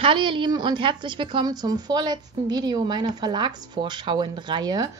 Hallo ihr Lieben und herzlich willkommen zum vorletzten Video meiner Verlagsvorschauen-Reihe.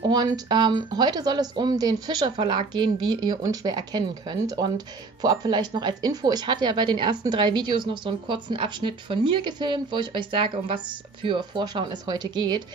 Und ähm, heute soll es um den Fischer Verlag gehen, wie ihr unschwer erkennen könnt. Und vorab vielleicht noch als Info, ich hatte ja bei den ersten drei Videos noch so einen kurzen Abschnitt von mir gefilmt, wo ich euch sage, um was für Vorschauen es heute geht.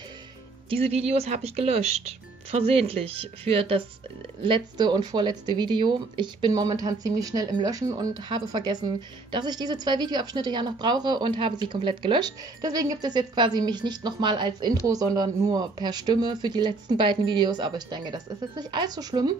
Diese Videos habe ich gelöscht versehentlich für das letzte und vorletzte Video. Ich bin momentan ziemlich schnell im Löschen und habe vergessen, dass ich diese zwei Videoabschnitte ja noch brauche und habe sie komplett gelöscht. Deswegen gibt es jetzt quasi mich nicht nochmal als Intro, sondern nur per Stimme für die letzten beiden Videos. Aber ich denke, das ist jetzt nicht allzu schlimm.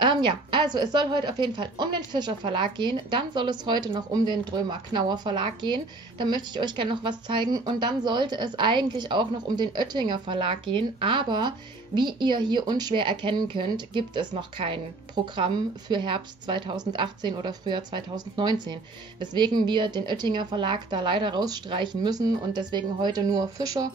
Ähm, ja, also es soll heute auf jeden Fall um den Fischer Verlag gehen. Dann soll es heute noch um den Drömer Knauer Verlag gehen. Da möchte ich euch gerne noch was zeigen. Und dann sollte es eigentlich auch noch um den Oettinger Verlag gehen. Aber wie ihr hier unschwer erkennen könnt, gibt es noch kein Programm für Herbst 2018 oder Frühjahr 2019. Weswegen wir den Oettinger Verlag da leider rausstreichen müssen und deswegen heute nur Fischer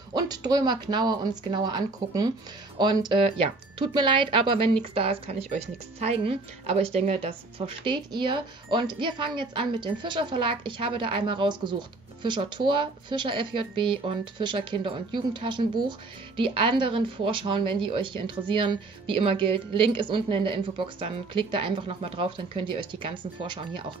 und Drömer Knauer uns genauer angucken. Und äh, ja, tut mir leid, aber wenn nichts da ist, kann ich euch nichts zeigen. Aber ich denke, das versteht ihr. Und wir fangen jetzt an mit dem Fischer Verlag. Ich habe da einmal rausgesucht Fischer Tor, Fischer FJB und Fischer Kinder- und Jugendtaschenbuch. Die anderen Vorschauen, wenn die euch hier interessieren, wie immer gilt, Link ist unten in der Infobox, dann klickt da einfach nochmal drauf, dann könnt ihr euch die ganzen Vorschauen hier auch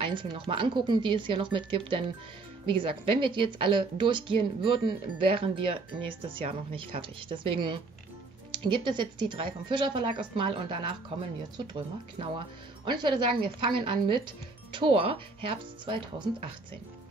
einzeln nochmal angucken, die es hier noch mitgibt, denn wie gesagt, wenn wir die jetzt alle durchgehen würden, wären wir nächstes Jahr noch nicht fertig. Deswegen gibt es jetzt die drei vom Fischer Verlag erstmal und danach kommen wir zu Drömer Knauer. Und ich würde sagen, wir fangen an mit Tor Herbst 2018.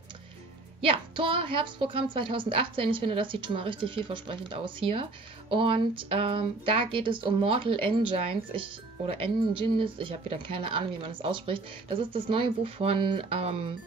Ja, Tor Herbstprogramm 2018. Ich finde, das sieht schon mal richtig vielversprechend aus hier. Und ähm, da geht es um Mortal Engines ich, oder Engines. Ich habe wieder keine Ahnung, wie man das ausspricht. Das ist das neue Buch von ähm,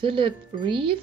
Philip Reeve.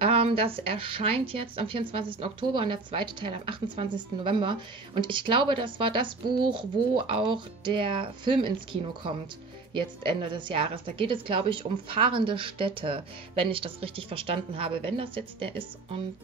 Ähm, das erscheint jetzt am 24. Oktober und der zweite Teil am 28. November. Und ich glaube, das war das Buch, wo auch der Film ins Kino kommt jetzt Ende des Jahres. Da geht es, glaube ich, um fahrende Städte, wenn ich das richtig verstanden habe. Wenn das jetzt der ist und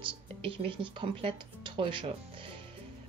ich mich nicht komplett täusche.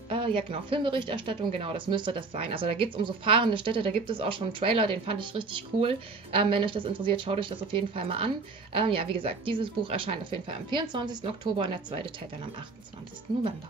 Äh, ja, genau, Filmberichterstattung, genau, das müsste das sein. Also da geht es um so fahrende Städte, da gibt es auch schon einen Trailer, den fand ich richtig cool. Ähm, wenn euch das interessiert, schaut euch das auf jeden Fall mal an. Ähm, ja, wie gesagt, dieses Buch erscheint auf jeden Fall am 24. Oktober und der zweite Teil dann am 28. November.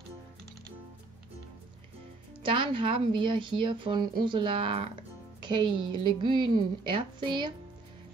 Dann haben wir hier von Ursula Kay Legün Erdsee,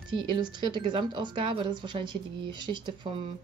die illustrierte Gesamtausgabe. Das ist wahrscheinlich hier die Geschichte vom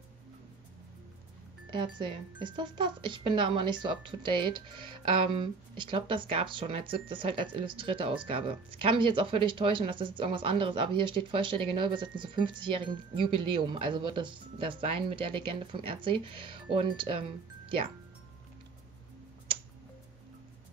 Erdsee. Ist das das? Ich bin da immer nicht so up to date. Ähm, ich glaube, das gab es schon. Jetzt gibt es halt als illustrierte Ausgabe. Ich kann mich jetzt auch völlig täuschen, dass das jetzt irgendwas anderes, aber hier steht vollständige Neuübersetzung zu 50-jährigen Jubiläum. Also wird das das sein mit der Legende vom Erdsee. Und ähm, ja,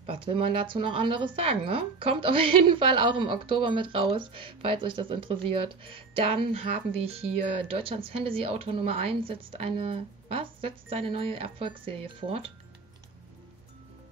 was will man dazu noch anderes sagen? Ne? Kommt auf jeden Fall auch im Oktober mit raus, falls euch das interessiert. Dann haben wir hier Deutschlands Fantasy-Autor Nummer 1 setzt eine, was? Setzt seine neue Erfolgsserie fort.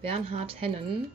Bernhard Hennen.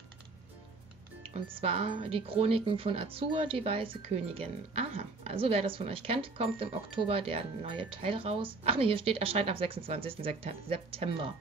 Und zwar die Chroniken von Azur, die weiße Königin. Aha, also wer das von euch kennt, kommt im Oktober der neue Teil raus. Ach ne, hier steht, erscheint am 26. September.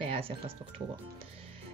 Ja, ist ja fast Oktober.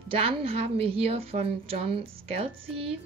Dann haben wir hier von John Scalzi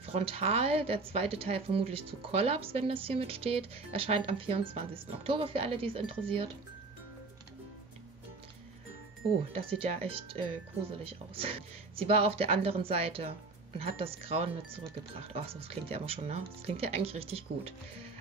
Frontal, der zweite Teil vermutlich zu Kollaps, wenn das hier mitsteht. Erscheint am 24. Oktober für alle, die es interessiert. Oh, das sieht ja echt äh, gruselig aus. Sie war auf der anderen Seite und hat das Grauen mit zurückgebracht. Ach, so, das klingt ja immer schon, ne? Das klingt ja eigentlich richtig gut.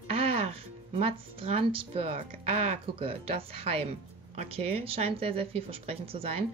Ach, Mats Strandberg. Ah, gucke, das Heim. Okay, scheint sehr, sehr vielversprechend zu sein.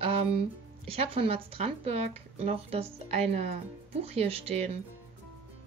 Ähm, ich habe von Mats Strandberg noch das eine Buch hier stehen.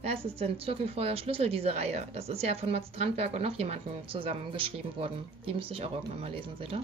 Wer ist es denn? Zirkelfeuer Schlüssel, diese Reihe. Das ist ja von Mats Strandberg und noch jemandem zusammengeschrieben worden. Die müsste ich auch irgendwann mal lesen, seht ihr?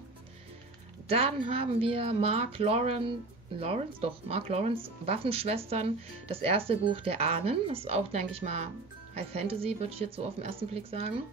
Dann haben wir Mark Lawrence, Lawrence? Doch, Mark Lawrence, Waffenschwestern, das erste Buch der Ahnen. Das ist auch, denke ich mal, High Fantasy, würde ich jetzt so auf den ersten Blick sagen.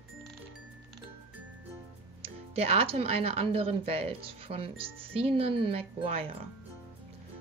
Der Atem einer anderen Welt von Seanan Maguire.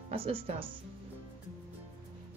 Was ist das?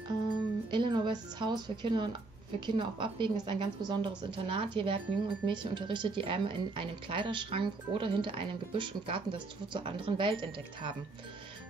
Ähm, Eleanor Wests Haus für Kinder, für Kinder auf Abwägen ist ein ganz besonderes Internat. Hier werden Jungen und Mädchen unterrichtet, die einmal in einem Kleiderschrank oder hinter einem Gebüsch im Garten das Tor zur anderen Welt entdeckt haben.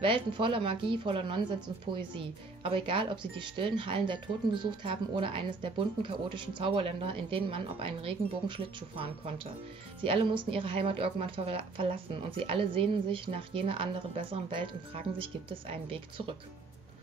Welten voller Magie, voller Nonsens und Poesie. Aber egal, ob sie die stillen Hallen der Toten besucht haben oder eines der bunten, chaotischen Zauberländer, in denen man auf einen Regenbogen-Schlittschuh fahren konnte. Sie alle mussten ihre Heimat irgendwann ver verlassen und sie alle sehnen sich nach jener anderen, besseren Welt und fragen sich, gibt es einen Weg zurück?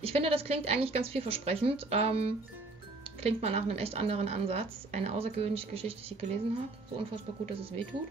Ich finde, das klingt eigentlich ganz vielversprechend. Ähm, klingt mal nach einem echt anderen Ansatz. Eine außergewöhnliche Geschichte, die ich gelesen habe. So unfassbar gut, dass es weh tut.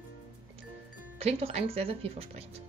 Klingt doch eigentlich sehr, sehr vielversprechend.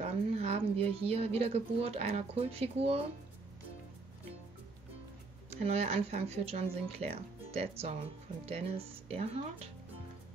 Dann haben wir hier Wiedergeburt einer Kultfigur. Ein neuer Anfang für John Sinclair. Dead Song von Dennis Erhardt.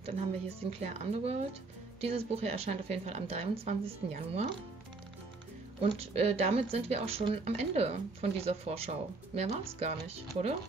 Dann haben wir hier Sinclair Underworld. Dieses Buch hier erscheint auf jeden Fall am 23. Januar. Und äh, damit sind wir auch schon am Ende von dieser Vorschau. Mehr war es gar nicht, oder?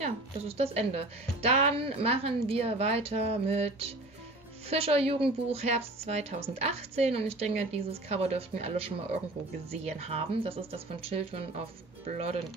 Ja, das ist das Ende. Dann machen wir weiter mit Fischer Jugendbuch Herbst 2018 und ich denke, dieses Cover dürften wir alle schon mal irgendwo gesehen haben. Das ist das von Children of Blood and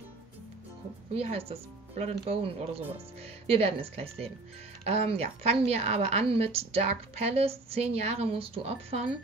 wie heißt das? Blood and Bone oder sowas. Wir werden es gleich sehen. Ähm, ja, fangen wir aber an mit Dark Palace. Zehn Jahre musst du opfern.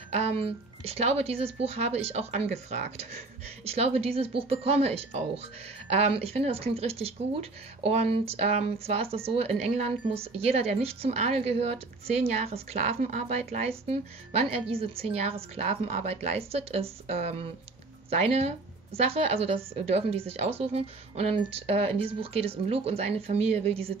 Ähm, ich glaube, dieses Buch habe ich auch angefragt. Ich glaube, dieses Buch bekomme ich auch. Ähm, ich finde, das klingt richtig gut. Und ähm, zwar ist das so, in England muss jeder, der nicht zum Adel gehört, zehn Jahre Sklavenarbeit leisten. Wann er diese zehn Jahre Sklavenarbeit leistet, ist ähm, seine Sache, also das dürfen die sich aussuchen. Und äh, in diesem Buch geht es um Luke und seine Familie will diese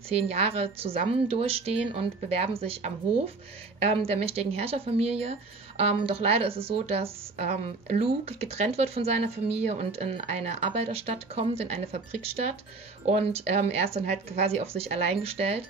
zehn Jahre zusammen durchstehen und bewerben sich am Hof ähm, der mächtigen Herrscherfamilie. Ähm, doch leider ist es so, dass ähm, Luke getrennt wird von seiner Familie und in eine Arbeiterstadt kommt, in eine Fabrikstadt. Und ähm, er ist dann halt quasi auf sich allein gestellt.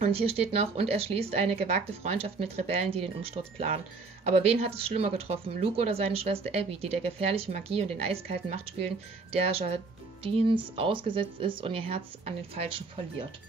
Und hier steht noch, und er schließt eine gewagte Freundschaft mit Rebellen, die den Umsturz planen. Aber wen hat es schlimmer getroffen? Luke oder seine Schwester Abby, die der gefährlichen Magie und den eiskalten Machtspielen der Jardins ausgesetzt ist und ihr Herz an den Falschen verliert?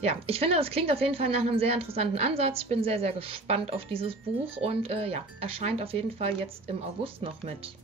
Ja, ich finde, das klingt auf jeden Fall nach einem sehr interessanten Ansatz. Ich bin sehr, sehr gespannt auf dieses Buch und äh, ja, erscheint auf jeden Fall jetzt im August noch mit.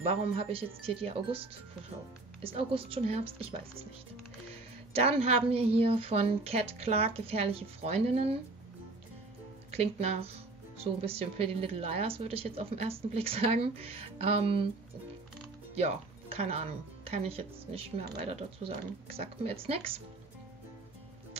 Warum habe ich jetzt hier die August-Vorschau? Ist August schon Herbst? Ich weiß es nicht. Dann haben wir hier von Cat Clark Gefährliche Freundinnen. Klingt nach so ein bisschen Pretty Little Liars, würde ich jetzt auf den ersten Blick sagen. Ähm, ja, keine Ahnung. Kann ich jetzt nicht mehr weiter dazu sagen. Sagt mir jetzt nichts.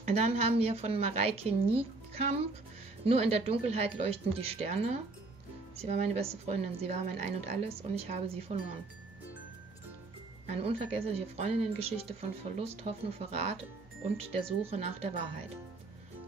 Dann haben wir von Mareike Niekamp Nur in der Dunkelheit leuchten die Sterne. Sie war meine beste Freundin, sie war mein Ein und Alles und ich habe sie verloren. Eine unvergessliche Freundinnengeschichte von Verlust, Hoffnung, Verrat und der Suche nach der Wahrheit.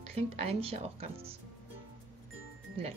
Klingt eigentlich ja auch ganz nett.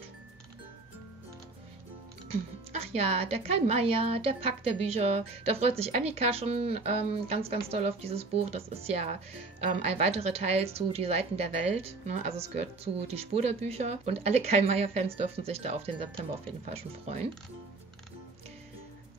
Ach ja, der Kai Meier, der Pack der Bücher. Da freut sich Annika schon ähm, ganz, ganz doll auf dieses Buch. Das ist ja ähm, ein weiterer Teil zu Die Seiten der Welt. Ne? Also es gehört zu Die Spur der Bücher. Und alle Kai Meier-Fans dürften sich da auf den September auf jeden Fall schon freuen.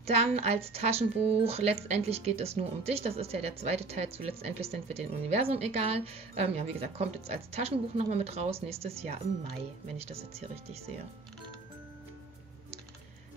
Dann als Taschenbuch, letztendlich geht es nur um dich. Das ist ja der zweite Teil zu Letztendlich sind wir dem Universum egal. Ähm, ja, wie gesagt, kommt jetzt als Taschenbuch nochmal mit raus, nächstes Jahr im Mai, wenn ich das jetzt hier richtig sehe.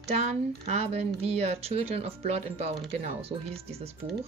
Dann haben wir Children of Blood and Bone, genau, so hieß dieses Buch.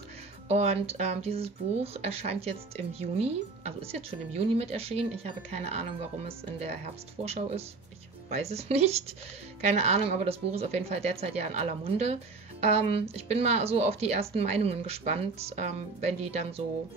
Und ähm, dieses Buch erscheint jetzt im Juni, also ist jetzt schon im Juni mit erschienen. Ich habe keine Ahnung, warum es in der Herbstvorschau ist. Ich weiß es nicht. Keine Ahnung, aber das Buch ist auf jeden Fall derzeit ja in aller Munde. Ähm, ich bin mal so auf die ersten Meinungen gespannt, ähm, wenn die dann so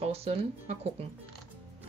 raus sind. Mal gucken.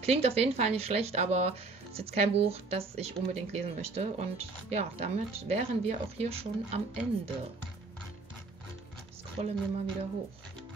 Klingt auf jeden Fall nicht schlecht, aber ist jetzt kein Buch, das ich unbedingt lesen möchte. Und ja, damit wären wir auch hier schon am Ende. Scrollen wir mal wieder hoch.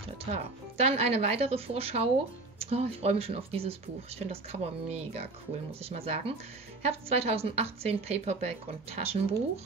Tata. Dann eine weitere Vorschau. Oh, ich freue mich schon auf dieses Buch. Ich finde das Cover mega cool, muss ich mal sagen. Herbst 2018 Paperback und Taschenbuch.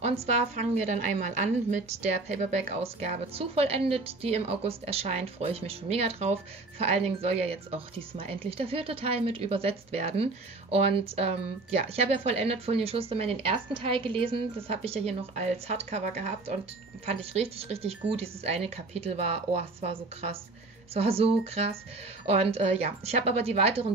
Und zwar fangen wir dann einmal an mit der Paperback-Ausgabe zu vollendet, die im August erscheint. Freue ich mich schon mega drauf. Vor allen Dingen soll ja jetzt auch diesmal endlich der vierte Teil mit übersetzt werden. Und ähm, ja, ich habe ja vollendet von Schustermann den ersten Teil gelesen. Das habe ich ja hier noch als Hardcover gehabt und fand ich richtig, richtig gut. Dieses eine Kapitel war, oh, es war so krass. Es war so krass. Und äh, ja, ich habe aber die weiteren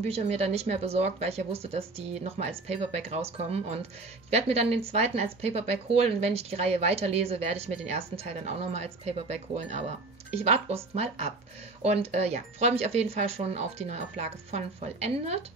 Bücher mir dann nicht mehr besorgt, weil ich ja wusste, dass die nochmal als Paperback rauskommen. Und ich werde mir dann den zweiten als Paperback holen. Und wenn ich die Reihe weiterlese, werde ich mir den ersten Teil dann auch nochmal als Paperback holen. Aber ich warte erst mal ab. Und äh, ja, freue mich auf jeden Fall schon auf die Neuauflage von Vollendet.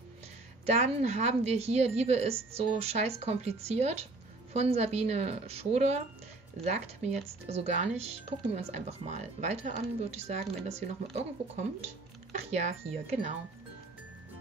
Dann haben wir hier Liebe ist so scheiß kompliziert von Sabine Schoder. Sagt mir jetzt so gar nicht. Gucken wir uns einfach mal weiter an, würde ich sagen, wenn das hier nochmal irgendwo kommt. Ach ja, hier, genau.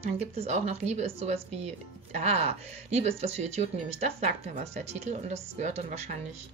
Dann gibt es auch noch Liebe ist sowas wie, ah, Liebe ist was für Idioten, nämlich das sagt mir was, der Titel. Und das gehört dann wahrscheinlich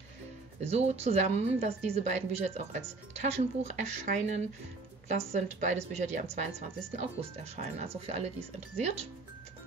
so zusammen, dass diese beiden Bücher jetzt auch als Taschenbuch erscheinen. Das sind beides Bücher, die am 22. August erscheinen. Also für alle, die es interessiert,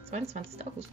22. August.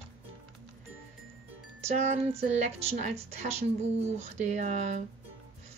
Dann Selection als Taschenbuch, der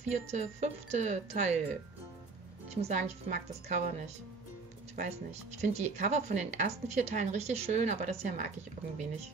vierte, fünfte Teil. Ich muss sagen, ich mag das Cover nicht. Ich weiß nicht. Ich finde die Cover von den ersten vier Teilen richtig schön, aber das hier mag ich irgendwie nicht.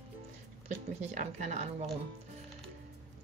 Spricht mich nicht an, keine Ahnung warum.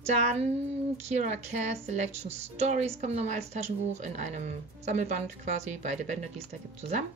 Dann Kira Cass Selection Stories kommt nochmal als Taschenbuch in einem Sammelband quasi. Beide Bände, die es da gibt, zusammen.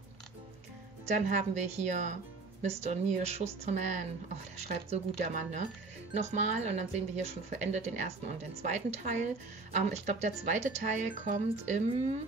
Dann haben wir hier Mr. Neil Schusterman. Oh, der schreibt so gut, der Mann, ne? Nochmal und dann sehen wir hier schon verendet den ersten und den zweiten Teil. Ähm, ich glaube, der zweite Teil kommt im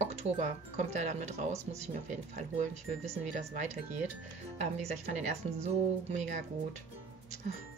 Oktober, kommt er dann mit raus. Muss ich mir auf jeden Fall holen. Ich will wissen, wie das weitergeht. Ähm, wie gesagt, ich fand den ersten so mega gut.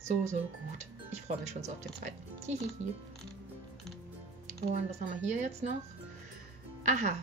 So, so gut. Ich freue mich schon so auf den zweiten. Hihihi. Und was haben wir hier jetzt noch? Aha.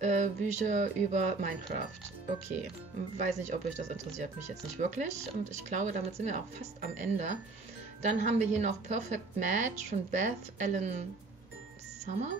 Äh, Bücher über Minecraft. Okay. Weiß nicht, ob euch das interessiert. Mich jetzt nicht wirklich. Und ich glaube, damit sind wir auch fast am Ende. Dann haben wir hier noch Perfect Match von Beth Ellen Summer.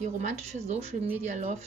Die romantische Social Media Love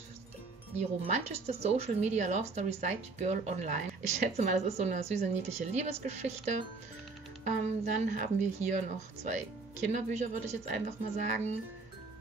die romantischste Social Media Love Story seit Girl Online. Ich schätze mal, das ist so eine süße, niedliche Liebesgeschichte. Ähm, dann haben wir hier noch zwei Kinderbücher, würde ich jetzt einfach mal sagen.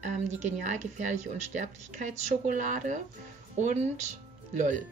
Ähm, die genial gefährliche Unsterblichkeitsschokolade und LOL.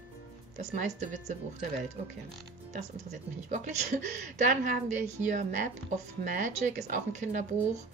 Das meiste Witzebuch der Welt. Okay. Das interessiert mich nicht wirklich. Dann haben wir hier Map of Magic, ist auch ein Kinderbuch.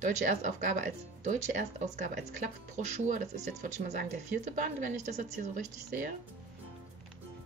Deutsche Erstaufgabe als deutsche Erstausgabe als Klappbroschur. Das ist jetzt, würde ich mal sagen, der vierte Band, wenn ich das jetzt hier so richtig sehe.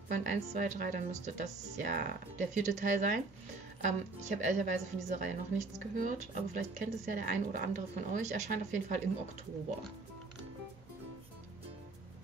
Band 1, 2, 3, dann müsste das ja der vierte Teil sein. Ähm, ich habe ehrlicherweise von dieser Reihe noch nichts gehört, aber vielleicht kennt es ja der ein oder andere von euch. Erscheint auf jeden Fall im Oktober.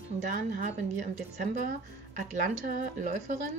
Und dann haben wir im Dezember Atlanta Läuferin,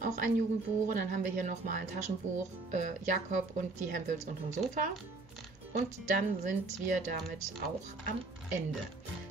auch ein Jugendbuch. Und dann haben wir hier nochmal ein Taschenbuch äh, Jakob und die Hempels unterm Sofa. Und dann sind wir damit auch am Ende.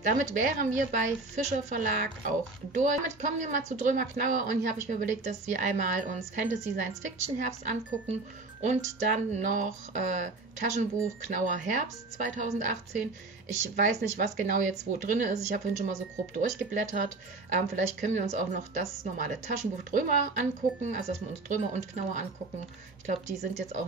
Damit wären wir bei Fischer Verlag auch durch. Damit kommen wir mal zu Drömer Knauer und hier habe ich mir überlegt, dass wir einmal uns Fantasy Science Fiction Herbst angucken und dann noch äh, Taschenbuch Knauer Herbst 2018. Ich weiß nicht, was genau jetzt wo drin ist. Ich habe vorhin schon mal so grob durchgeblättert. Ähm, vielleicht können wir uns auch noch das normale Taschenbuch Drömer angucken, also dass wir uns Drömer und Knauer angucken. Ich glaube, die sind jetzt auch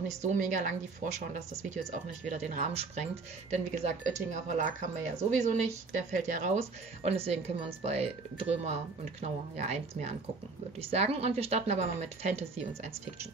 nicht so mega lang, die Vorschauen, dass das Video jetzt auch nicht wieder den Rahmen sprengt. Denn wie gesagt, Oettinger Verlag haben wir ja sowieso nicht. Der fällt ja raus. Und deswegen können wir uns bei Drömer und Knauer ja eins mehr angucken, würde ich sagen. Und wir starten aber mal mit Fantasy und Science Fiction.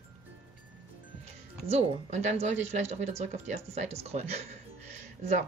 So, und dann sollte ich vielleicht auch wieder zurück auf die erste Seite scrollen. so.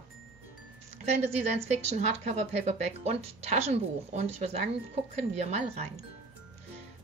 Fantasy, Science Fiction, Hardcover, Paperback und Taschenbuch. Und ich würde sagen, gucken wir mal rein.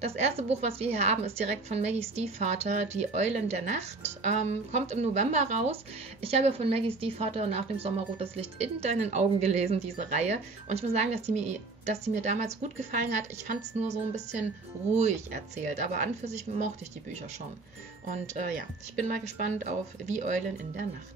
Das erste Buch, was wir hier haben, ist direkt von Maggie Stiefvater, Die Eulen der Nacht. Ähm, kommt im November raus. Ich habe von Maggie Stiefvater nach dem Sommer rotes Licht in deinen Augen gelesen, diese Reihe. Und ich muss sagen, dass die mir, dass die mir damals gut gefallen hat. Ich fand es nur so ein bisschen ruhig erzählt. Aber an für sich mochte ich die Bücher schon. Und äh, ja, ich bin mal gespannt auf Wie Eulen in der Nacht.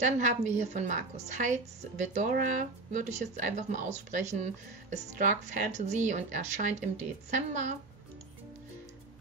Dann haben wir hier von Markus Heitz Vedora, würde ich jetzt einfach mal aussprechen, ist Dark Fantasy und erscheint im Dezember.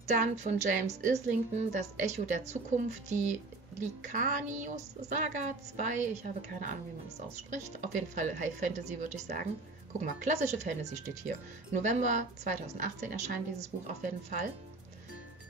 Dann von James Islington das Echo der Zukunft, die Licanius Saga 2. Ich habe keine Ahnung, wie man das ausspricht. Auf jeden Fall High Fantasy, würde ich sagen. Guck mal, klassische Fantasy steht hier. November 2018 erscheint dieses Buch auf jeden Fall.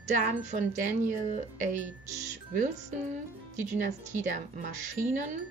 Dann von Daniel H. Wilson die Dynastie der Maschinen.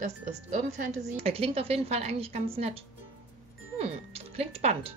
Das ist Urban Fantasy. Er klingt auf jeden Fall eigentlich ganz nett. Hm, klingt spannend.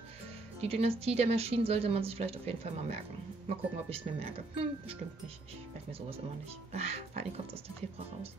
Die Dynastie der Maschinen sollte man sich vielleicht auf jeden Fall mal merken. Mal gucken, ob ich es mir merke. Hm, bestimmt nicht. Ich merke mir sowas immer nicht. Ah, vor allem kommt es aus dem Februar raus.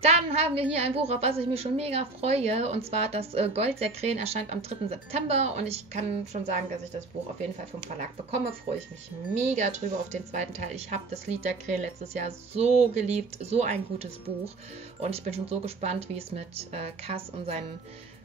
Dann haben wir hier ein Buch, auf was ich mich schon mega freue. Und zwar das äh, Gold der Krähen erscheint am 3. September. Und ich kann schon sagen, dass ich das Buch auf jeden Fall vom Verlag bekomme. Freue ich mich mega drüber auf den zweiten Teil. Ich habe das Lied der Krähen letztes Jahr so geliebt. So ein gutes Buch. Und ich bin schon so gespannt, wie es mit äh, Cass und seinen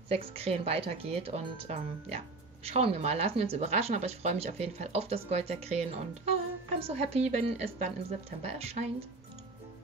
sechs Krähen weitergeht. Und ähm, ja, schauen wir mal, lassen wir uns überraschen. Aber ich freue mich auf jeden Fall auf das Gold der Krähen und oh, I'm so happy, wenn es dann im September erscheint.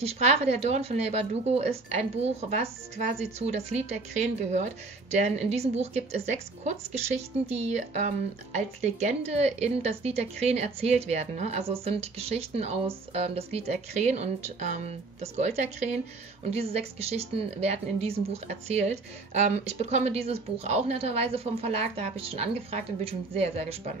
Die Sprache der Dorn von Leigh Bardugo ist ein Buch, was quasi zu Das Lied der Krähen gehört. Denn in diesem Buch gibt es sechs Kurzgeschichten, die ähm, als Legende in Das Lied der Krähen erzählt werden. Ne? Also es sind Geschichten aus ähm, Das Lied der Krähen und ähm, Das Gold der Krähen. Und diese sechs Geschichten werden in diesem Buch erzählt. Ähm, ich bekomme dieses Buch auch netterweise vom Verlag. Da habe ich schon angefragt und bin schon sehr, sehr gespannt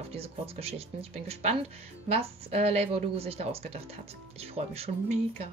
auf diese Kurzgeschichten. Ich bin gespannt, was äh, Leigh Bardugo sich da ausgedacht hat. Ich freue mich schon mega.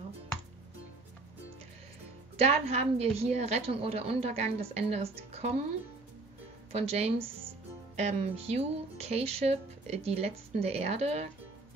Dann haben wir hier Rettung oder Untergang, das Ende ist gekommen von James ähm, Hugh K-Ship, Die Letzten der Erde.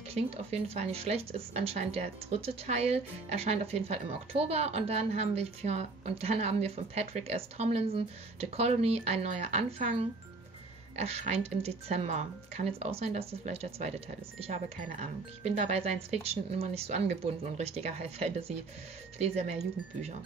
Klingt auf jeden Fall nicht schlecht, ist anscheinend der dritte Teil, erscheint auf jeden Fall im Oktober und dann haben wir für und dann haben wir von Patrick S. Tomlinson The Colony, ein neuer Anfang, erscheint im Dezember. Kann jetzt auch sein, dass das vielleicht der zweite Teil ist. Ich habe keine Ahnung. Ich bin dabei Science Fiction immer nicht so angebunden und richtiger High Fantasy. Ich lese ja mehr Jugendbücher.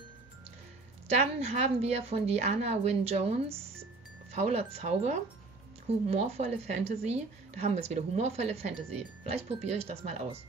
Dann haben wir von Diana Wynne Jones Fauler Zauber. Humorvolle Fantasy. Da haben wir es wieder. Humorvolle Fantasy. Vielleicht probiere ich das mal aus.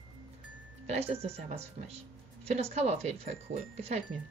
Vielleicht ist das ja was für mich. Ich finde das Cover auf jeden Fall cool. Gefällt mir.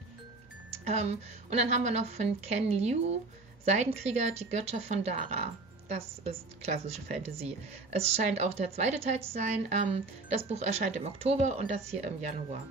Ähm, und dann haben wir noch von Ken Liu Seidenkrieger, die Götter von Dara. Das ist klassische Fantasy. Es scheint auch der zweite Teil zu sein. Ähm, das Buch erscheint im Oktober und das hier im Januar.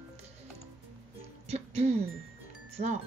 so.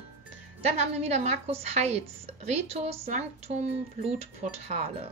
Dann haben wir wieder Markus Heitz. Ritus Sanctum Blutportale.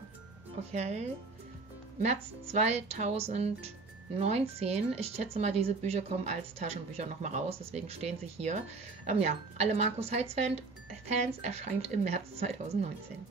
Okay. März 2019. Ich schätze mal, diese Bücher kommen als Taschenbücher nochmal raus, deswegen stehen sie hier. Ähm, ja, alle Markus Heitz-Fans erscheint im März 2019.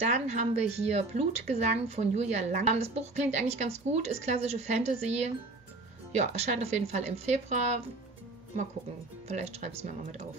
Dann haben wir hier Blutgesang von Julia Lang. Das Buch klingt eigentlich ganz gut, ist klassische Fantasy. Ja, erscheint auf jeden Fall im Februar. Mal gucken, vielleicht schreibe ich es mir mal mit auf.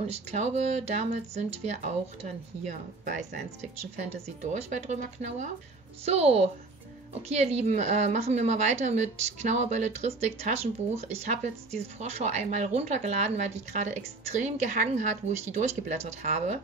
Und ich glaube, damit sind wir auch dann hier bei Science Fiction Fantasy durch bei Drömer Knauer. So, okay, ihr Lieben, äh, machen wir mal weiter mit Knauer Belletristik Taschenbuch. Ich habe jetzt diese Vorschau einmal runtergeladen, weil die gerade extrem gehangen hat, wo ich die durchgeblättert habe.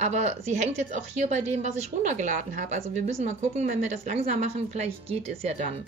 Aber sie hängt jetzt auch hier bei dem, was ich runtergeladen habe. Also wir müssen mal gucken, wenn wir das langsam machen, vielleicht geht es ja dann.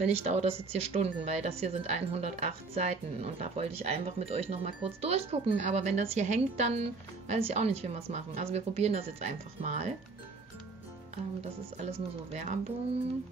Wenn nicht, dauert das jetzt hier Stunden, weil das hier sind 108 Seiten und da wollte ich einfach mit euch nochmal kurz durchgucken. Aber wenn das hier hängt, dann weiß ich auch nicht, wie wir es machen. Also wir probieren das jetzt einfach mal. Ähm, das ist alles nur so Werbung.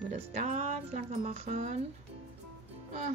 Wir das ganz langsam machen. Ah,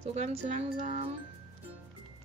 so ganz langsam.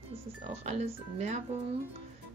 Das ist auch alles Werbung.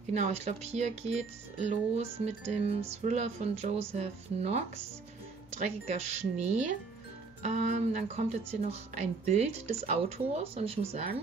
Genau, ich glaube, hier geht's los mit dem Thriller von Joseph Knox dreckiger Schnee. Ähm, dann kommt jetzt hier noch ein Bild des Autors und ich muss sagen,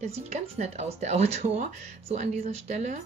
der sieht ganz nett aus, der Autor, so an dieser Stelle.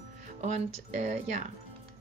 Und äh, ja,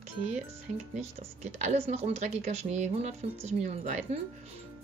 okay, es hängt nicht. Das geht alles noch um dreckiger Schnee, 150 Millionen Seiten.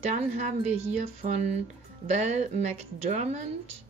Dann haben wir hier von Val McDermott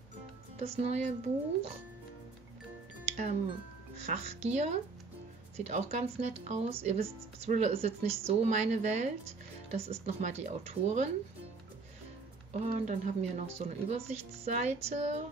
das neue Buch. Ähm, Rachgier. Sieht auch ganz nett aus. Ihr wisst, Thriller ist jetzt nicht so meine Welt. Das ist nochmal die Autorin. Und dann haben wir noch so eine Übersichtsseite.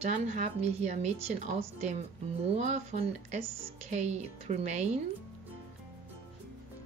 Dann haben wir hier Mädchen aus dem Moor von S.K. Tremaine.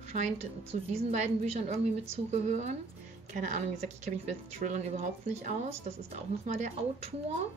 Scheint zu diesen beiden Büchern irgendwie mitzugehören. Keine Ahnung, wie gesagt, ich kenne mich mit Thrillern überhaupt nicht aus. Das ist auch nochmal der Autor.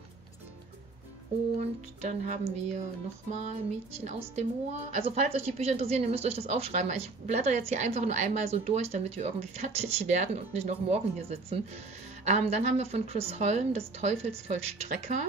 Und dann haben wir nochmal Mädchen aus dem Moor. Also falls euch die Bücher interessieren, ihr müsst euch das aufschreiben. Ich blätter jetzt hier einfach nur einmal so durch, damit wir irgendwie fertig werden und nicht noch morgen hier sitzen. Ähm, dann haben wir von Chris Holm das Teufelsvollstrecker.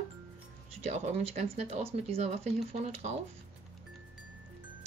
Sieht ja auch irgendwie ganz nett aus mit dieser Waffe hier vorne drauf.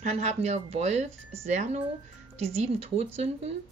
Dann haben wir Wolf Serno, die sieben Todsünden.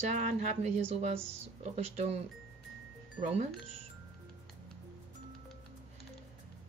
Dann haben wir hier sowas Richtung Romance.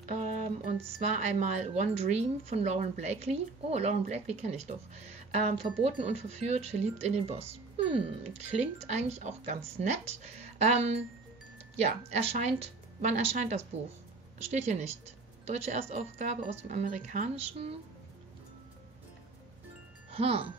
Ähm, und zwar einmal One Dream von Lauren Blakely. Oh, Lauren Blakely kenne ich doch. Ähm, verboten und verführt, verliebt in den Boss. Hm, klingt eigentlich auch ganz nett. Ähm, ja, erscheint. Wann erscheint das Buch? Steht hier nicht. Deutsche Erstaufgabe aus dem Amerikanischen. Huh.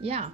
Ja.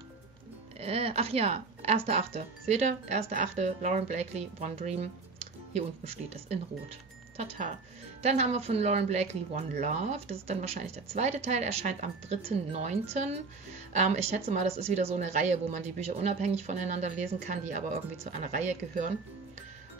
Äh, ach ja, 1.8. Seht ihr? 1.8. Lauren Blakely, One Dream Hier unten steht es in Rot. Tata. Dann haben wir von Lauren Blakely One Love. Das ist dann wahrscheinlich der zweite Teil. Erscheint am 3.9. Ähm, ich schätze mal, das ist wieder so eine Reihe, wo man die Bücher unabhängig voneinander lesen kann, die aber irgendwie zu einer Reihe gehören.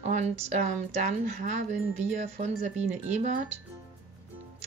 Und ähm, dann haben wir von Sabine Ebert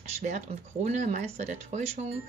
Schwert und Krone, Meister der Täuschung.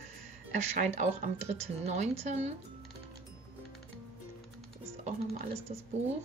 Erscheint auch am 3.9. Das ist auch nochmal alles das Buch.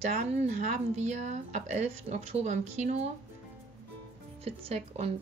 Dann haben wir ab 11. Oktober im Kino Fitzek und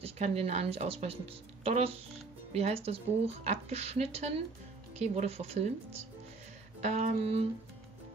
ich kann den Namen nicht aussprechen. Stodos, wie heißt das Buch? Abgeschnitten. Okay, wurde verfilmt. Ähm,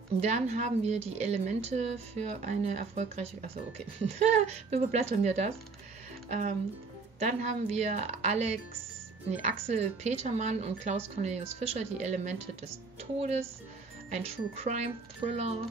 dann haben wir die Elemente für eine erfolgreiche. Achso, okay. wir überblättern wir das. Ähm, dann haben wir Alex, nee, Axel Petermann und Klaus Cornelius Fischer, die Elemente des Todes. Ein True Crime Thriller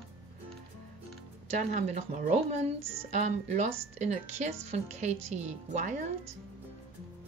dann haben wir nochmal Romance, ähm, Lost in a Kiss von Katie Wild,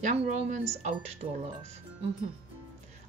Young Romance, Outdoor Love. Mhm.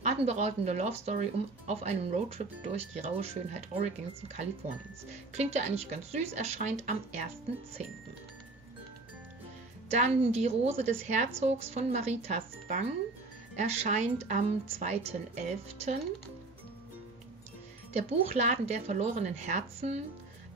Atemberaubende Love Story um, auf einem Roadtrip durch die raue Schönheit Oregons und Kaliforniens. Klingt ja eigentlich ganz süß, erscheint am 1.10. Dann Die Rose des Herzogs von Maritas Bang erscheint am 2.11. Der Buchladen der verlorenen Herzen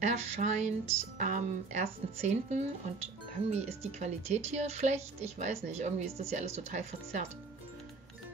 erscheint am 1.10. und irgendwie ist die Qualität hier schlecht. Ich weiß nicht, irgendwie ist das hier alles total verzerrt.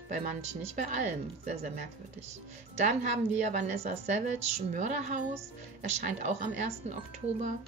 Bei manchen, nicht bei allem. Sehr, sehr merkwürdig. Dann haben wir Vanessa Savage Mörderhaus. Erscheint auch am 1. Oktober.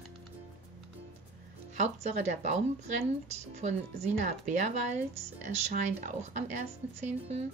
Hauptsache der Baum brennt von Sina Bärwald erscheint auch am 1.10.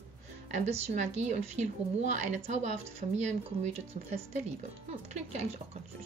Ein bisschen Magie und viel Humor, eine zauberhafte Familienkomödie zum Fest der Liebe. Hm, klingt ja eigentlich auch ganz süß.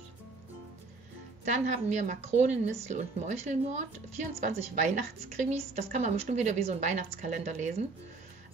Dann haben wir Makronen, Mistel und Meuchelmord. 24 Weihnachtskrimis. Das kann man bestimmt wieder wie so ein Weihnachtskalender lesen.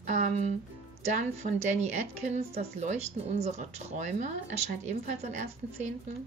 Ähm, dann von Danny Atkins, Das Leuchten unserer Träume. Erscheint ebenfalls am 1.10.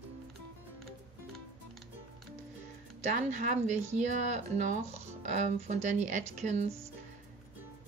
Dann haben wir hier noch ähm, von Danny Atkins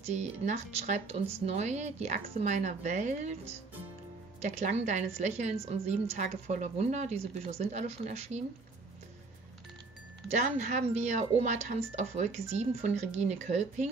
Die Nacht schreibt uns neu, Die Achse meiner Welt. Der Klang deines Lächelns und Sieben Tage voller Wunder. Diese Bücher sind alle schon erschienen. Dann haben wir Oma tanzt auf Wolke 7 von Regine Kölping.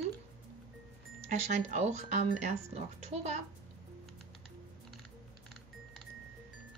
Erscheint auch am 1. Oktober.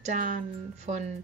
Dann von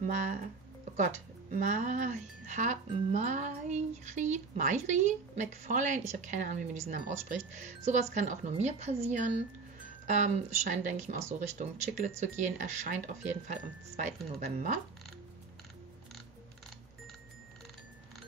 Ma, oh Gott, Ma, ha, Mairi, Mairi McFarlane. Ich habe keine Ahnung, wie man diesen Namen ausspricht. Sowas kann auch nur mir passieren. Ähm, scheint, denke ich mal, auch so Richtung Chicklet zu gehen. Erscheint auf jeden Fall am 2. November.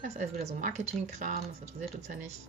Das ist alles wieder so Marketingkram, das interessiert uns ja nicht.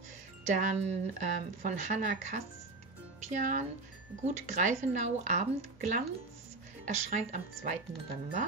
Dann ähm, von Hanna Kaspian, Gut Greifenau Abendglanz, erscheint am 2. November.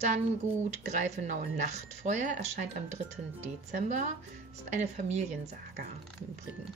Dann Gut Greifenau Nachtfeuer, erscheint am 3. Dezember. Ist eine Familiensaga im Übrigen.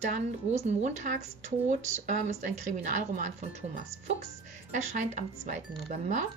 Dann Rosenmontagstod ähm, ist ein Kriminalroman von Thomas Fuchs, erscheint am 2. November.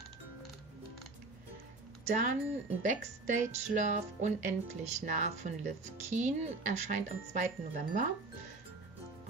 Dann Backstage Love Unendlich nah von Liv Keen erscheint am 2. November.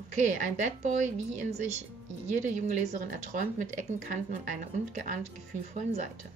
Okay, ein Bad Boy, wie ihn sich jede junge Leserin erträumt, mit Ecken, Kanten und einer ungeahnt gefühlvollen Seite.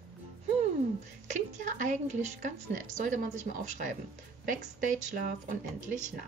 Hm, klingt ja eigentlich ganz nett. Sollte man sich mal aufschreiben. Backstage Love Unendlich nah.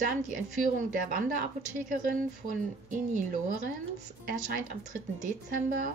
Dann die Entführung der Wanderapothekerin von Ini Lorenz erscheint am 3. Dezember.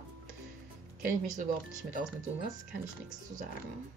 Kenne ich mich so überhaupt nicht mit aus mit sowas, kann ich nichts zu sagen.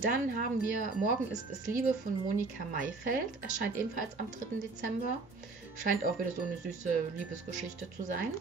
Dann haben wir Morgen ist es Liebe von Monika Mayfeld. Erscheint ebenfalls am 3. Dezember. Scheint auch wieder so eine süße Liebesgeschichte zu sein.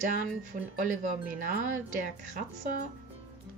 Dann von Oliver Menard, Der Kratzer.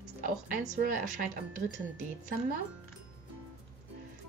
Ist auch ein Thriller, erscheint am 3. Dezember.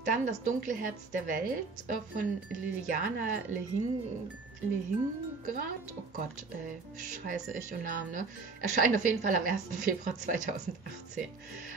Dann Das dunkle Herz der Welt äh, von Liliana Lehing, Lehingrad. Oh Gott, ey, scheiße, ich und Namen, ne? Erscheint auf jeden Fall am 1. Februar 2018.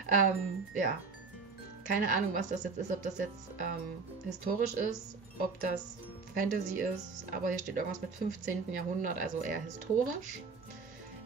Ähm, ja, keine Ahnung, was das jetzt ist, ob das jetzt ähm, historisch ist, ob das Fantasy ist, aber hier steht irgendwas mit 15. Jahrhundert, also eher historisch.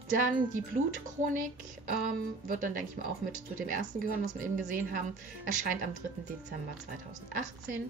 Dann die Blutchronik ähm, wird dann, denke ich mal, auch mit zu dem ersten gehören, was wir eben gesehen haben. Erscheint am 3. Dezember 2018.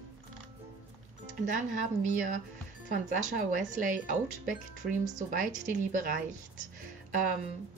Und dann haben wir von Sascha Wesley Outback Dreams, soweit die Liebe reicht. Ähm,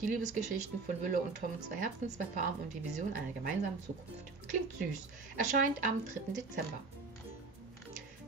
die Liebesgeschichten von Wille und Tom, zwei Herzen, zwei Farben und die Vision einer gemeinsamen Zukunft. Klingt süß. Erscheint am 3. Dezember.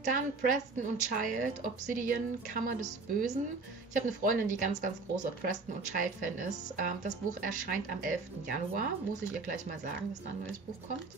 Dann Preston und Child, Obsidian, Kammer des Bösen. Ich habe eine Freundin, die ganz, ganz großer Preston und Child-Fan ist. Ähm, das Buch erscheint am 11. Januar. Muss ich ihr gleich mal sagen, dass da ein neues Buch kommt.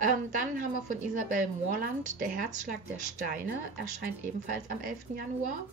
Ähm, dann haben wir von Isabel Morland, Der Herzschlag der Steine. Erscheint ebenfalls am 11. Januar.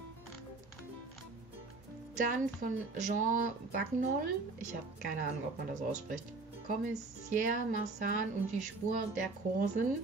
Dann von Jean Bagnol. Ich habe keine Ahnung, ob man das ausspricht. Commissaire Marsan und die Spur der Korsen.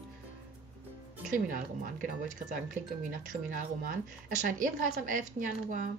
Kriminalroman, genau, wollte ich gerade sagen. Klingt irgendwie nach Kriminalroman. Erscheint ebenfalls am 11. Januar.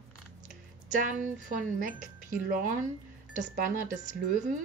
Dann von Mac Pilon, Das Banner des Löwen.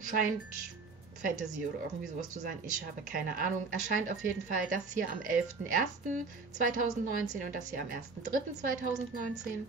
Scheint Fantasy oder irgendwie sowas zu sein. Ich habe keine Ahnung. Erscheint auf jeden Fall das hier am 11.01.2019 und das hier am 1.03.2019.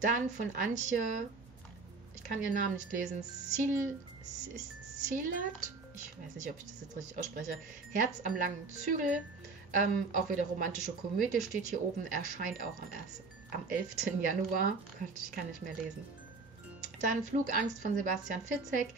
Dann von Antje, ich kann ihren Namen nicht lesen, Sil, Silat, ich weiß nicht, ob ich das jetzt richtig ausspreche, Herz am langen Zügel. Ähm, auch wieder romantische Komödie steht hier oben, erscheint auch am, 1, am 11. Januar. Gott, ich kann nicht mehr lesen. Dann Flugangst von Sebastian Fitzek,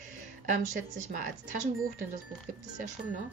ähm, schätze ich mal als Taschenbuch, denn das Buch gibt es ja schon, ne?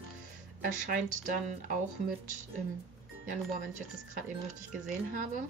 Erscheint dann auch mit im Januar, wenn ich jetzt das gerade eben richtig gesehen habe.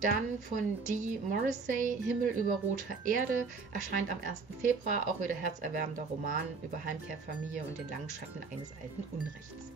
Dann von Dee Morrissey, Himmel über roter Erde, erscheint am 1. Februar auch wieder herzerwärmender Roman über Heimkehr, Familie und den langen Schatten eines alten Unrechts.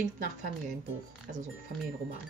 Klingt nach Familienbuch, also so Familienroman.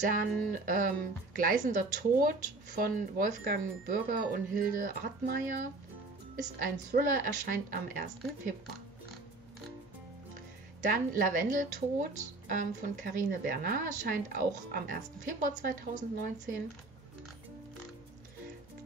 Dann ähm, Gleisender Tod von Wolfgang Bürger und Hilde Artmeier ist ein Thriller, erscheint am 1. Februar. Dann Lavendeltod ähm, von Karine Bernard erscheint auch am 1. Februar 2019.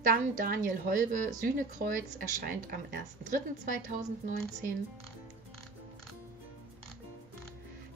Dann Daniel Holbe, Sühnekreuz erscheint am 1.3.2019.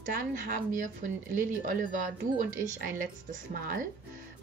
Dann haben wir von Lily Oliver Du und ich ein letztes Mal.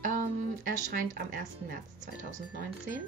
Ähm, erscheint am 1. März 2019.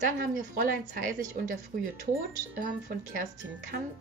Dann haben wir Fräulein Zeisig und der frühe Tod ähm, von Kerstin kan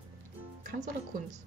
Kanz oder Kunz?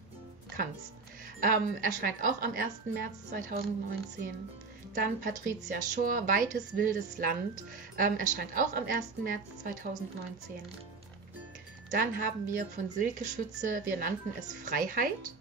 Kanz. Ähm, erscheint auch am 1. März 2019. Dann Patricia Schor, Weites wildes Land, ähm, erscheint auch am 1. März 2019. Dann haben wir von Silke Schütze, wir nannten es Freiheit.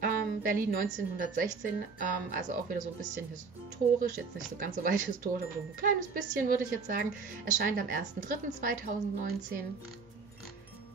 Ähm, Berlin 1916, ähm, also auch wieder so ein bisschen historisch, jetzt nicht so ganz so weit historisch, aber so ein kleines bisschen würde ich jetzt sagen. Erscheint am 1.3.2019.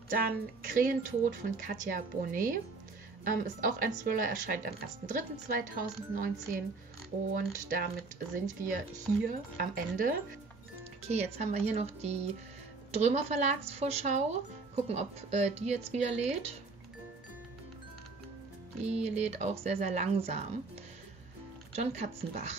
Dann Krähentod von Katja Bonnet. Ähm, ist auch ein Thriller, erscheint am 1.3.2019. Und damit sind wir hier am Ende. Okay, jetzt haben wir hier noch die Drömer Verlagsvorschau gucken, ob äh, die jetzt wieder lädt. Die lädt auch sehr, sehr langsam. John Katzenbach.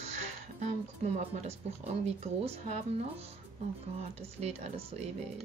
Ähm, gucken wir mal, ob wir das Buch irgendwie groß haben noch. Oh Gott, das lädt alles so ewig.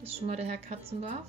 Das ist schon mal der Herr Katzenbach.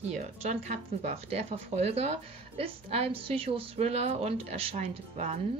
Hier, John Katzenbach, der Verfolger, ist ein Psychothriller und erscheint wann?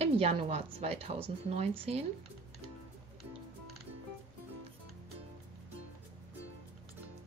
Im Januar 2019.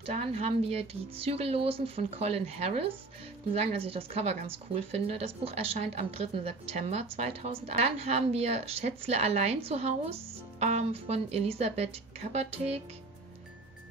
Dann haben wir die Zügellosen von Colin Harris. Ich muss sagen, dass ich das Cover ganz cool finde. Das Buch erscheint am 3. September 2008. Dann haben wir Schätzle allein zu Haus ähm, von Elisabeth Kabatek.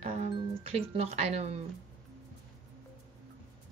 Ähm, klingt nach einem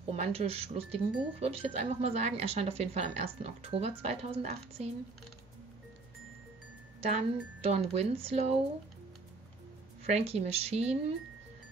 romantisch lustigen Buch, würde ich jetzt einfach mal sagen. Erscheint auf jeden Fall am 1. Oktober 2018. Dann Don Winslow, Frankie Machine,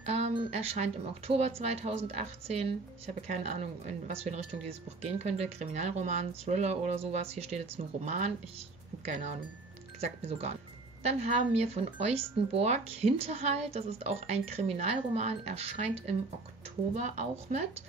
ähm, erscheint im Oktober 2018. Ich habe keine Ahnung, in was für eine Richtung dieses Buch gehen könnte. Kriminalroman, Thriller oder sowas. Hier steht jetzt nur Roman. Ich habe keine Ahnung. Sagt mir so gar nicht. Dann haben wir von Eustenborg Hinterhalt. Das ist auch ein Kriminalroman. Erscheint im Oktober auch mit.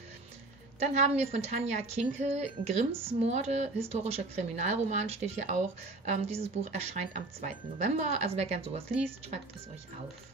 Dann haben wir von Tanja Kinkel Grimms Morde, historischer Kriminalroman, steht hier auch. Ähm, dieses Buch erscheint am 2. November. Also wer gern sowas liest, schreibt es euch auf.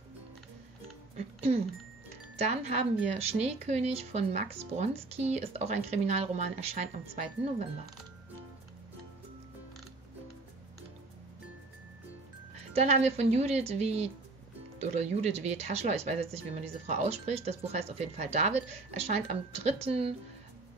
Dann haben wir Schneekönig von Max Bronski, ist auch ein Kriminalroman, erscheint am 2. November. Dann haben wir von Judith oder Judith W. Taschler, ich weiß jetzt nicht, wie man diese Frau ausspricht. Das Buch heißt auf jeden Fall David, erscheint am 3.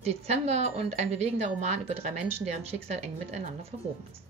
Dezember und ein bewegender Roman über drei Menschen, deren Schicksal eng miteinander verwoben ist.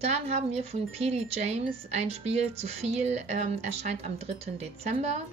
Dann haben wir von P.D. James ein Spiel zu viel, ähm, erscheint am 3. Dezember.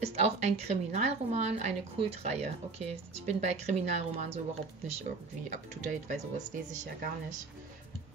Ist auch ein Kriminalroman, eine Kultreihe. Okay, ich bin bei Kriminalromanen so überhaupt nicht irgendwie up to date, weil sowas lese ich ja gar nicht.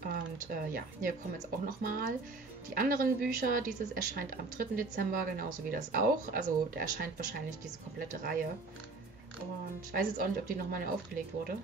Und äh, ja, hier kommen jetzt auch nochmal die anderen Bücher. Dieses erscheint am 3. Dezember, genauso wie das auch. Also der erscheint wahrscheinlich diese komplette Reihe. Und ich weiß jetzt auch nicht, ob die nochmal aufgelegt wurde.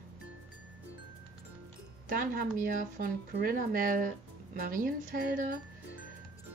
Dann haben wir von Corinna Mel Marienfelde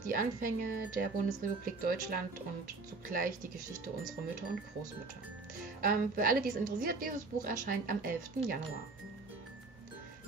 die Anfänge der Bundesrepublik Deutschland und zugleich die Geschichte unserer Mütter und Großmütter. Ähm, für alle, die es interessiert, dieses Buch erscheint am 11. Januar.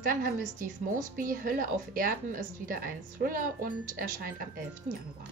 Dann haben wir Steve Mosby, Hölle auf Erden ist wieder ein Thriller und erscheint am 11. Januar.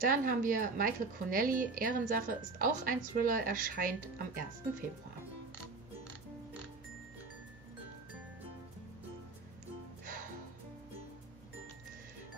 Dann haben wir Michael Connelly, Ehrensache ist auch ein Thriller, erscheint am 1. Februar.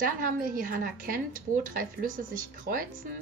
Dann haben wir hier Hannah Kent, wo drei Flüsse sich kreuzen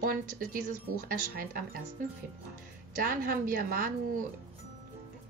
und dieses Buch erscheint am 1. Februar. Dann haben wir Manu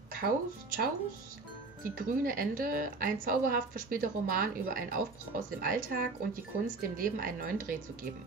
Chaus, Chaus Die grüne Ende, ein zauberhaft verspielter Roman über einen Aufbruch aus dem Alltag und die Kunst, dem Leben einen neuen Dreh zu geben.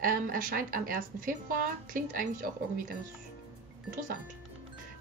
Ähm, erscheint am 1. Februar, klingt eigentlich auch irgendwie ganz interessant.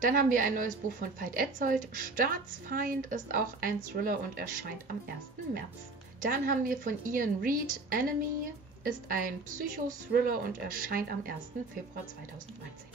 Dann haben wir ein neues Buch von Veit Etzold. Staatsfeind ist auch ein Thriller und erscheint am 1. März. Dann haben wir von Ian Reed Enemy, ist ein Psychothriller und erscheint am 1. Februar 2019.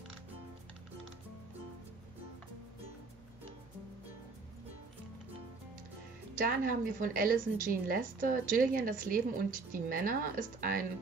Dann haben wir von Alison Jean Lester Jillian, das Leben und die Männer ist ein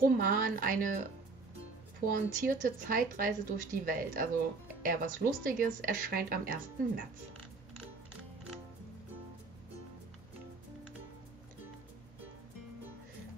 Roman, eine pointierte Zeitreise durch die Welt. Also eher was Lustiges, erscheint am 1. März.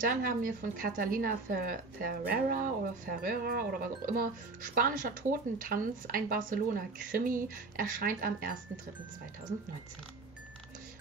Dann haben wir von Catalina Ferrera oder Ferrera oder was auch immer Spanischer Totentanz, ein Barcelona-Krimi, erscheint am 1.3.2019.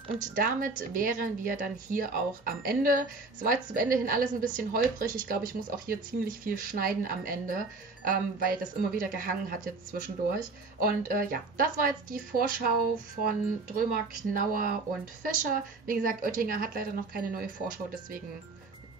Und damit wären wir dann hier auch am Ende. Soweit zum Ende hin alles ein bisschen holprig. Ich glaube, ich muss auch hier ziemlich viel schneiden am Ende, ähm, weil das immer wieder gehangen hat jetzt zwischendurch. Und äh, ja, das war jetzt die Vorschau von Drömer, Knauer und Fischer. Wie gesagt, Oettinger hat leider noch keine neue Vorschau, deswegen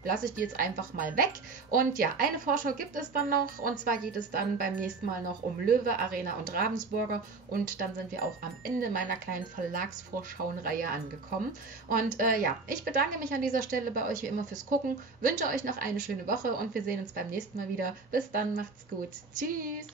lasse ich die jetzt einfach mal weg. Und ja, eine Vorschau gibt es dann noch. Und zwar geht es dann beim nächsten Mal noch um Löwe, Arena und Ravensburger. Und dann sind wir auch am Ende meiner kleinen Verlagsvorschauenreihe angekommen. Und äh, ja, ich bedanke mich an dieser Stelle bei euch wie immer fürs Gucken. Wünsche euch noch eine schöne Woche und wir sehen uns beim nächsten Mal wieder. Bis dann, macht's gut. Tschüss.